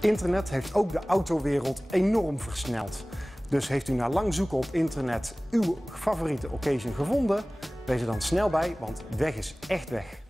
Internet heeft ook de autowereld enorm versneld. Dus heeft u na lang zoeken op internet uw favoriete occasion gevonden? Wees er dan snel bij, want weg is echt weg.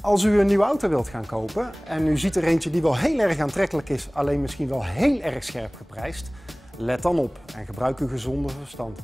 Als u een nieuwe auto wilt gaan kopen en u ziet er eentje die wel heel erg aantrekkelijk is, alleen misschien wel heel erg scherp geprijsd, let dan op en gebruik uw gezonde verstand.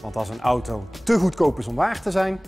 Want als een auto te goedkoop is om waar te zijn,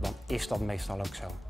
dan is dat meestal ook zo.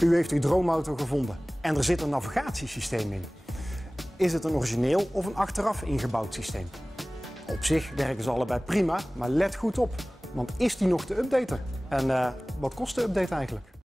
U heeft uw droomauto gevonden en er zit een navigatiesysteem in. Is het een origineel of een achteraf ingebouwd systeem? Op zich werken ze allebei prima, maar let goed op, want is die nog te updaten? En uh, wat kost de update eigenlijk?